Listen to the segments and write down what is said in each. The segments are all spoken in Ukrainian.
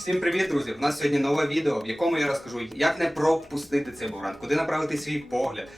Всім привіт, друзі! У нас сьогодні нове відео, в якому я розкажу, як не пропустити цей буран, куди направити свій погляд,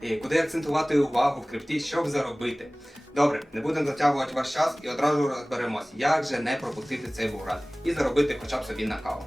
і куди акцентувати увагу в крипті, щоб заробити. Добре, не будемо затягувати ваш час і одразу розберемось, як же не пропустити цей буран і заробити хоча б собі на каву.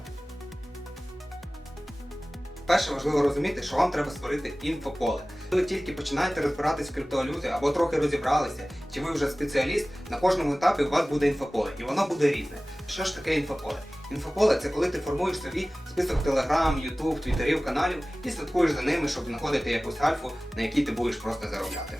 Перше важливо розуміти, що вам треба створити інфополе. Коли ви тільки починаєте розбиратись в криптовалюті або трохи розібралися, чи ви вже спеціаліст, на кожному етапі у вас буде інфополе, і воно буде різне. Що ж таке інфополе? Інфополе це коли ти формуєш собі список телеграм, ютуб, твіттерів, каналів і слідкуєш за ними, щоб знаходити якусь альфу, на якій ти будеш просто заробляти.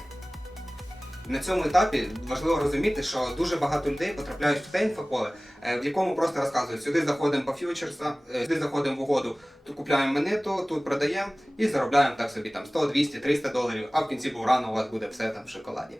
На цьому етапі важливо розуміти, що дуже багато людей потрапляють в те інфополе, е, в якому просто розказують, сюди заходимо по фьючерсам, е, сюди заходимо в угоду, тут купляємо монету, тут продаємо і заробляємо так собі там 100, 200, 300 доларів, а в кінці бурану у вас буде все там в шоколаді.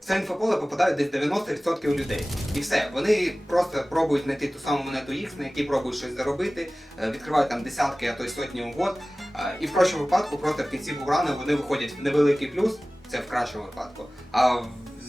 В це інфополе попадають десь 90% людей. І все, вони просто пробують знайти ту саму монету X, на якій пробують щось заробити, е, відкривають там десятки, а то й сотні угод. І в кращому випадку просто в кінці бурану вони виходять в невеликий плюс, це в кращому випадку. А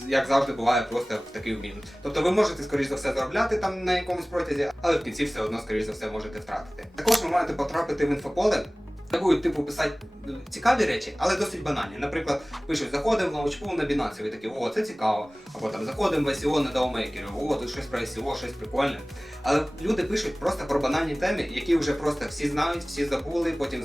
як завжди буває просто в такий мінус. Тобто ви можете, скоріш за все, заробляти там на якомусь протязі, але в кінці все одно, скоріш за все, можете втратити. Також ви маєте потрапити в інфополе. Будуть типу писати е, цікаві речі, але досить банальні. Наприклад, пишуть, заходимо в лаунчпул на Binance, ви такі, о, це цікаво. Або там заходимо в SEO на DAO-мейкері, о, тут щось про SEO, щось прикольне. Але люди пишуть просто про банальні теми, які вже просто всі знають, всі забули, потім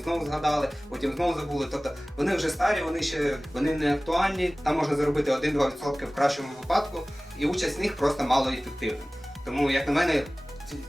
знову згадали, потім знову забули. Тобто вони вже старі, вони ще вони не актуальні. Там можна заробити 1-2% в кращому випадку, і участь в них просто мало ефективна. Тому, як на мене,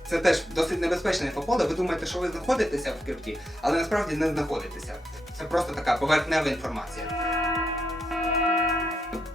це теж досить небезпечне інфополе. Ви думаєте, що ви знаходитеся в крипті, але насправді не знаходитеся. Це просто така поверхнева інформація.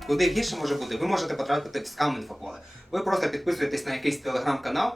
Куди гірше може бути, ви можете потрапити в скам інфополе. Ви просто підписуєтесь на якийсь телеграм-канал,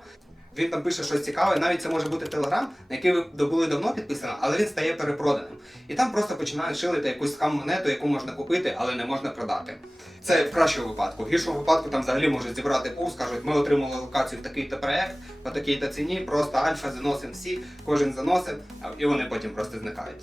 він там пише щось цікаве, навіть це може бути телеграм, на який ви були давно підписані, але він стає перепроданим. І там просто починають шилити якусь скам-монету, яку можна купити, але не можна продати. Це в кращому випадку. В гіршому випадку там взагалі можуть зібрати пул, скажуть, ми отримали локацію в такий-то проект, по такій-то ціні, просто альфа заносимо всі, кожен заносить, і вони потім просто зникають.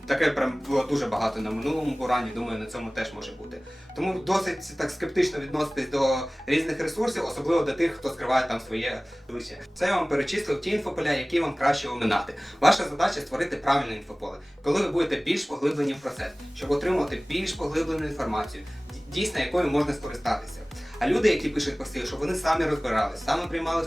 Таке прям було дуже багато на минулому бурані, думаю, на цьому теж може бути. Тому досить так скептично відноситись до різних ресурсів, особливо до тих, хто скриває там своє обличчя. Це я вам перечислив ті інфополя, які вам краще оминати. Ваша задача створити правильне інфополе, коли ви будете більш поглиблені в процес, щоб отримати більш поглиблену інформацію, дійсно якою можна скористатися. А люди, які пишуть пости, щоб вони самі розбиралися, самі приймали в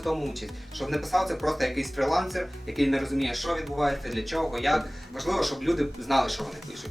тому участь, щоб не писав це просто якийсь фрилансер, який не розуміє, що відбувається, для чого, як. Важливо, щоб люди знали, що вони пишуть.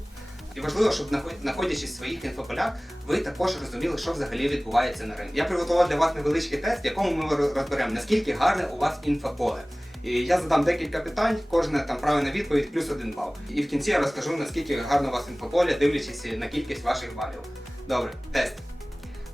І важливо, щоб знаходячись в своїх інфополях, ви також розуміли, що взагалі відбувається на ринку. Я приготував для вас невеличкий тест, в якому ми розберемо, наскільки гарне у вас інфополе. І я задам декілька питань, кожна там правильна відповідь плюс один бал. І в кінці я розкажу, наскільки гарно у вас інфополе, дивлячись на кількість ваших балів. Добре, тест.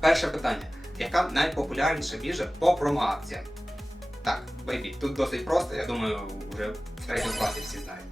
Перше питання. Яка найпопулярніша біржа по промоакціям? Так, Bybit. Тут досить просто, я думаю, вже в третьому класі всі знають.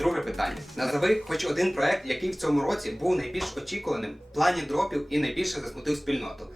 Друге питання. Назови хоч один проект, який в цьому році був найбільш очікуваним в плані дропів і найбільше засмутив спільноту.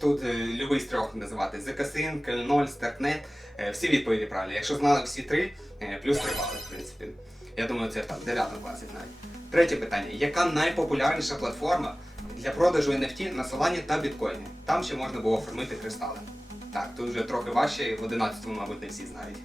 Тут е, любий з трьох називати Зекасин, Кельноль, Старкнет. Е, всі відповіді правильні. Якщо знали всі три, е, плюс три бали, в принципі. Я думаю, це там в 9 класі навіть. Третє питання. Яка найпопулярніша платформа для продажу NFT на Solana та біткоїні? Там ще можна було оформити кристали. Так, тут вже трохи важче, в 11-му, мабуть, не всі знають.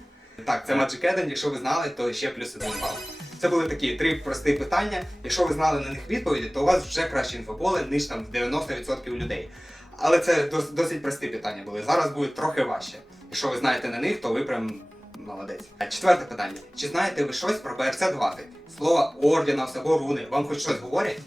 Так, це Magic Eden, якщо ви знали, то ще плюс один бал. Це були такі три прості питання. Якщо ви знали на них відповіді, то у вас вже краще інфополе, ніж там 90% людей. Але це досить прості питання були. Зараз буде трохи важче. Якщо ви знаєте на них, то ви прям молодець. Четверте питання. Чи знаєте ви щось про BRC-20? Слово ордінавс або руни вам хоч щось говорять?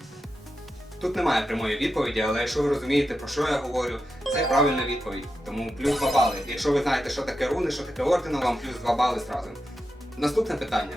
Тут немає прямої відповіді, але якщо ви розумієте, про що я говорю, це правильна відповідь. Тому плюс 2 бали. Якщо ви знаєте, що таке руни, що таке ордена, вам плюс 2 бали зразу. Наступне питання.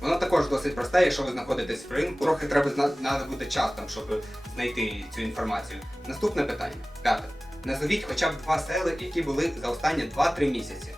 Воно також досить просте, якщо ви знаходитесь в ринку. Трохи треба треба бути час там, щоб знайти цю інформацію. Наступне питання. П'яте. Назовіть хоча б два сели, які були за останні 2-3 місяці.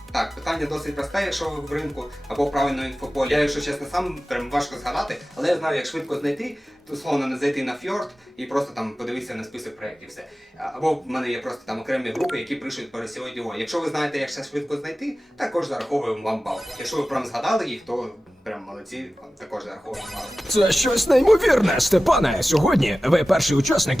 Так, питання досить просте, якщо ви в ринку або в правильному інфополі. Я, якщо чесно, сам прям важко згадати, але я знаю, як швидко знайти, то словно не зайти на фьорд і просто там подивитися на список проєктів. Все. Або в мене є просто там окремі групи, які пишуть про CODO. Якщо ви знаєте, як це швидко знайти, також зараховуємо вам бал. Якщо ви прям згадали їх, то прям молодці, також зараховуємо бал. Це щось неймовірне, Степане. Сьогодні ви перший учасник,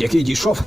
який дійшов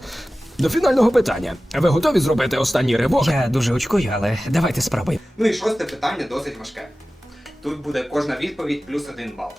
До фінального питання. Ви готові зробити останній ривок? Я дуже очкую, але давайте спробуємо. Ну і шосте питання досить важке. Тут буде кожна відповідь плюс один бал.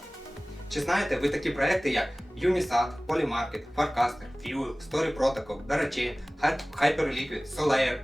Чи знаєте ви такі проекти, як Unisat, Polymarket, Farcaster, Fuel, Story Protocol, Darachi, Hy- Hyperliquid, Solair?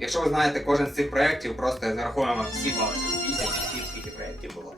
Якщо ви знаєте кожен з цих проєктів, просто зарахуємо всі бали. 8 чи скільки проєктів було.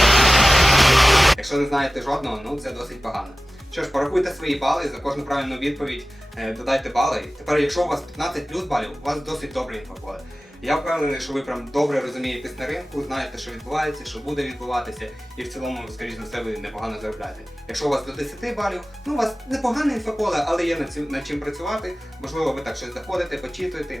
Якщо не знаєте жодного, ну це досить погано. Що ж, порахуйте свої бали, за кожну правильну відповідь е, додайте бали. Тепер, якщо у вас 15 плюс балів, у вас досить добре інфополе. Я впевнений, що ви прям добре розумієтесь на ринку, знаєте, що відбувається, що буде відбуватися, і в цілому, скоріш за все, ви непогано заробляєте. Якщо у вас до 10 балів, ну у вас непогане інфополе, але є над, чим працювати. Можливо, ви так щось заходите, почитуєте.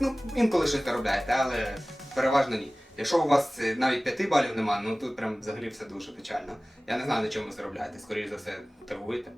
Ну, інколи щось заробляєте, але переважно ні. Якщо у вас е, навіть 5 балів немає, ну тут прям взагалі все дуже печально. Я не знаю, на чому ви заробляєте, скоріш за все, торгуєте.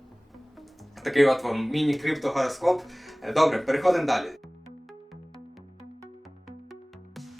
Такий от вам міні-криптогороскоп. Е, Добре, переходимо далі.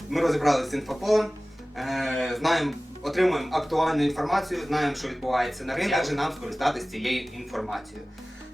Ми розібралися з інфополем, е, знаємо, отримуємо актуальну інформацію, знаємо, що відбувається на ринку, як же нам скористатися цією інформацією.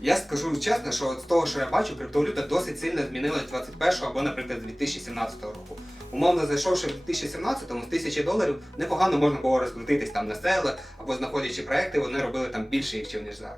Я скажу чесно, що з того, що я бачу, криптовалюта досить сильно змінилась 21 або, наприклад, з 2017 року. Умовно зайшовши в 2017-му з 1000 доларів, непогано можна було розкрутитись там на селах або знаходячи проекти, вони робили там більше їх.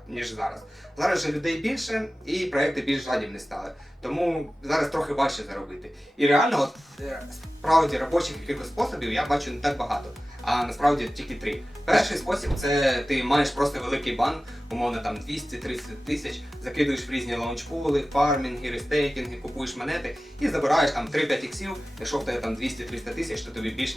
Ніж зараз. Зараз же людей більше і проекти більш жадібні стали. Тому зараз трохи важче заробити. І реально, от е, справді робочих якихось способів я бачу не так багато, а насправді тільки три. Перший спосіб це ти маєш просто великий банк, умовно там 200-300 тисяч, закидуєш в різні лаунчпули, фармінги, рестейкінги, купуєш монети і забираєш там 3-5 іксів, якщо в тебе там 200-300 тисяч, то тобі більш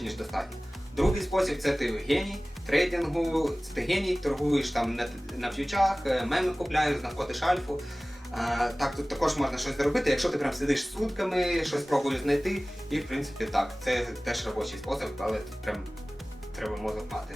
ніж достатньо. Другий спосіб це ти геній трейдингу, це ти геній, торгуєш там на, на фьючах, е, меми купляєш, знаходиш альфу. А, так, тут також можна щось зробити, якщо ти прям сидиш сутками, щось пробуєш знайти, і в принципі так, це теж робочий спосіб, але тут прям треба мозок мати.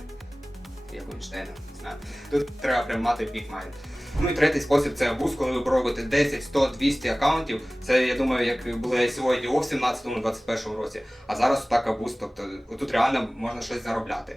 Як Ейнштейна, не знаю. Тут треба прям мати big mind. Ну і третій спосіб це абуз, коли ви робите 10, 100, 200 аккаунтів. Це я думаю, як були IDO в 17-21 році. А зараз так абуз, тобто тут реально можна щось заробляти.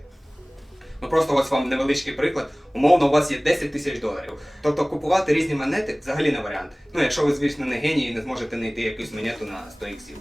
Ну просто ось вам невеличкий приклад. Умовно, у вас є 10 тисяч доларів. Тобто купувати різні монети взагалі не варіант. Ну, якщо ви, звісно, не геній і не зможете знайти якусь монету на 100 іксів.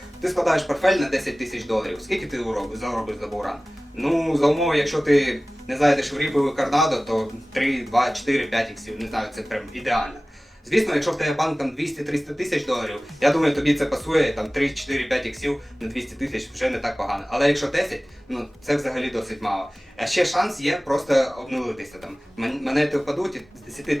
Ти складаєш портфель на 10 тисяч доларів. Скільки ти заробиш за буран? Ну, за умови, якщо ти не знайдеш в ріповий карнадо, то 3, 2, 4, 5 іксів. Не знаю, це прям ідеально. Звісно, якщо в тебе банк там 200-300 тисяч доларів, я думаю, тобі це пасує, там 3, 4, 5 іксів на 200 тисяч вже не так погано. Але якщо 10, ну це взагалі досить мало. А ще шанс є просто обнулитися там. Монети впадуть, і з 10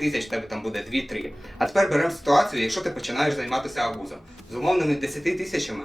тисяч тебе там буде 2-3. А тепер беремо ситуацію, якщо ти починаєш займатися абузом. З умовними 10 тисячами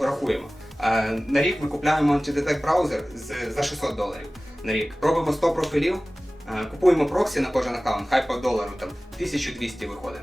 рахуємо. На рік ми купляємо антидетект браузер за 600 доларів на рік. Робимо 100 профілів, купуємо проксі на кожен аккаунт, хай по долару там 1200 виходить.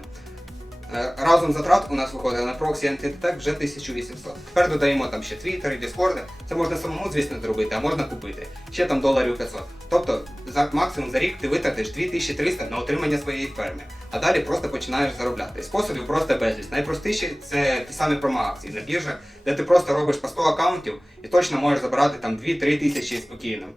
Е, Разом затрат у нас виходить на проксі антидетект вже 1800. Тепер додаємо там ще твіттери, дискорди. Це можна самому, звісно, зробити, а можна купити. Ще там доларів 500. Тобто за максимум за рік ти витратиш 2300 на отримання своєї ферми. А далі просто починаєш заробляти. Способів просто безліч. Найпростіші це ті самі промо-акції на біржах, де ти просто робиш по 100 аккаунтів і точно можеш забирати там 2-3 тисячі спокійно.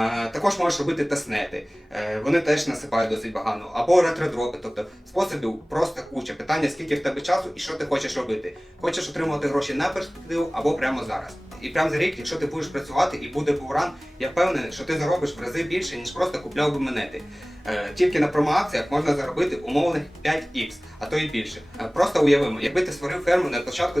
Також можеш робити тестнети. Е, вони теж насипають досить багато. Або ретродропи, тобто способів просто куча. Питання, скільки в тебе часу і що ти хочеш робити. Хочеш отримувати гроші на перспективу або прямо зараз. І прямо за рік, якщо ти будеш працювати і буде буран, я впевнений, що ти заробиш в рази більше, ніж просто купляв би монети. Е, тільки на промоакціях можна заробити умовних 5х, а то і більше. Е, просто уявимо, якби ти створив ферму на початку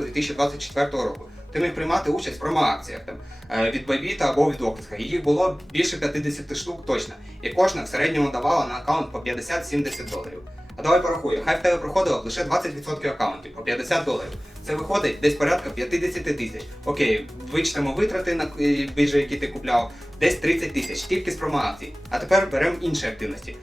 2024 року. Ти міг приймати участь в промоакціях там е, від Bybit або від Oxxo. Їх було більше 50 штук точно. І кожна в середньому давала на аккаунт по 50-70 доларів. А давай порахую, хай в тебе проходило лише 20% аккаунтів по 50 доларів. Це виходить десь порядка 50 тисяч. Окей, вичтемо витрати на е, біржі, які ти купляв, десь 30 тисяч, тільки з промоакцій. А тепер беремо інші активності,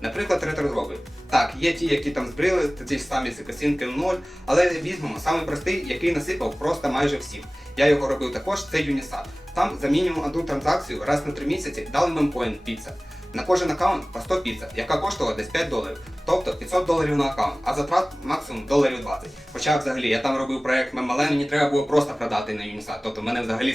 наприклад, ретродроби. Так, є ті, які там збрили, ті ж самі сикосінки 0, але візьмемо самий простий, який насипав просто майже всім. Я його робив також, це Unisat. Там за мінімум одну транзакцію раз на 3 місяці дали мемкоін піца. На кожен аккаунт по 100 піца, яка коштувала десь 5 доларів. Тобто 500 доларів на аккаунт, а затрат максимум доларів 20. Хоча взагалі я там робив проект MMLM, мені треба було просто продати на Unisat, тобто в мене взагалі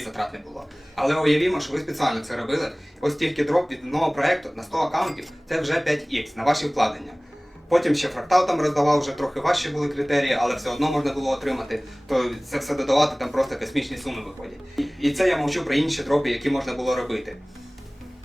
затрат не було. Але уявімо, що ви спеціально це робили. Ось тільки дроп від одного проекту на 100 аккаунтів це вже 5х на ваші вкладення. Потім ще фрактал там роздавав, вже трохи важчі були критерії, але все одно можна було отримати. То це все додавати, там просто космічні суми виходять. І це я мовчу про інші дропи, які можна було робити.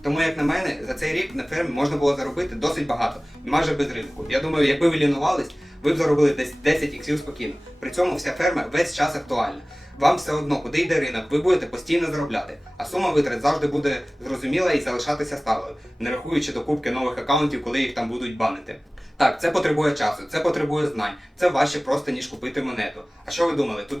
Тому, як на мене, за цей рік на фермі можна було заробити досить багато, майже без ринку. Я думаю, якби ви лінувались, ви б заробили десь 10 іксів спокійно. При цьому вся ферма весь час актуальна. Вам все одно, куди йде ринок, ви будете постійно заробляти, а сума витрат завжди буде зрозуміла і залишатися сталою, не рахуючи докупки нових аккаунтів, коли їх там будуть банити. Так, це потребує часу, це потребує знань, це важче просто ніж купити монету. А що ви думали? Тут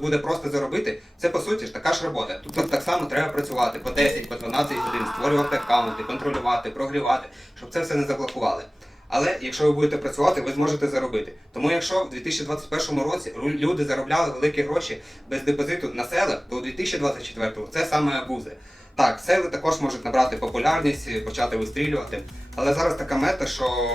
буде просто заробити? Це по суті ж така ж робота. Тут так само треба працювати по 10, по 12 годин, створювати аккаунти, контролювати, прогрівати, щоб це все не заблокували. Але якщо ви будете працювати, ви зможете заробити. Тому якщо в 2021 році люди заробляли великі гроші без депозиту на селах, то у 2024 це саме абузи. Так, сели також можуть набрати популярність, почати вистрілювати. Але зараз така мета, що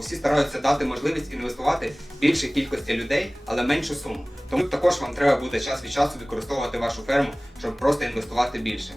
всі стараються дати можливість інвестувати більшій кількості людей, але меншу суму. Тому також вам треба буде час від часу використовувати вашу ферму, щоб просто інвестувати більше.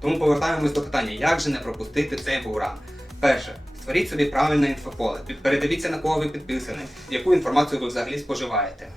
Тому повертаємось до питання, як же не пропустити цей буран? Перше, створіть собі правильне інфополе, передивіться на кого ви підписані, яку інформацію ви взагалі споживаєте.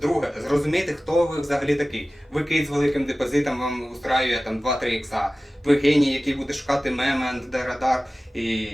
Друге, зрозумійте, хто ви взагалі такий. Ви кит з великим депозитом вам устраює там 2-3 ікса. Геній, який буде шукати меми, антидерадар і,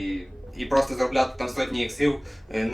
і просто заробляти там сотні іксів е,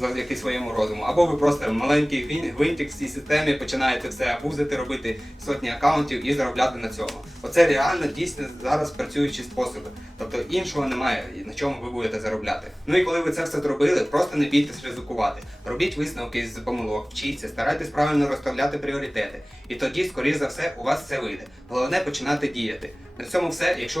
завдяки своєму розуму. Або ви просто маленький гвинтик в цій системі, починаєте все абузити, робити сотні аккаунтів і заробляти на цьому. Оце реально дійсно зараз працюючі способи. Тобто іншого немає, на чому ви будете заробляти. Ну і коли ви це все зробили, просто не бійтесь ризикувати. Робіть висновки з помилок, вчіться, старайтесь правильно розставляти пріоритети. І тоді, скоріш за все, у вас все вийде. Головне починати діяти. На цьому все. Якщо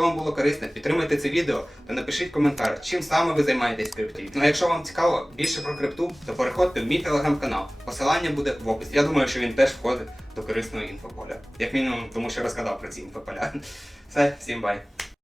вам було корисно, підтримайте це відео та напишіть коментар, чим саме ви займаєтесь в крипті. Ну а якщо вам цікаво більше про крипту, то переходьте в мій телеграм-канал. Посилання буде в описі. Я думаю, що він теж входить до корисного інфополя. Як мінімум, тому що розказав про ці інфополя. Все, всім бай.